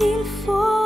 il fuoco.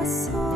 corazón.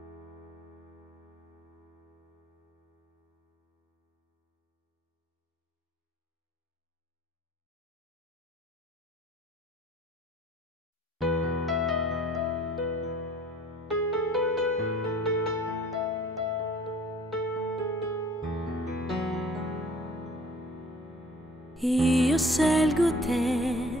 Io scelgo te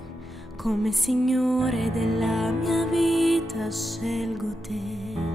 come Signore della mia vita, scelgo te.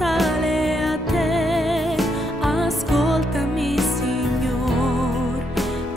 sale a te. Ascoltami, Signor,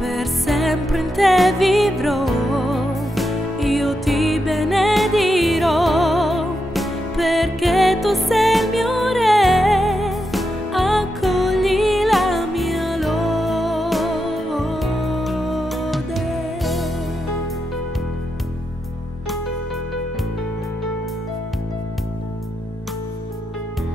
per sempre in te vivo.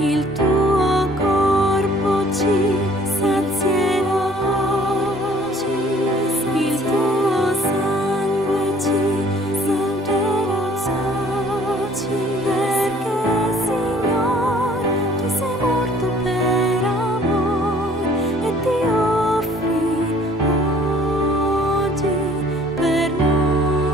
Sì, mio Signore,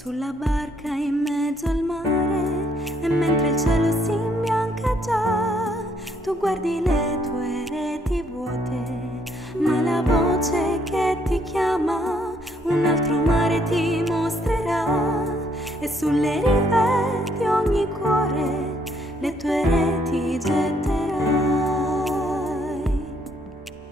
sulla barca in mezzo al mare e mentre il cielo si imbianca già, tu guardi le tue reti vuote, ma la voce che ti chiama un altro mare ti mostrerà e sulle rive di ogni cuore le tue reti getterai.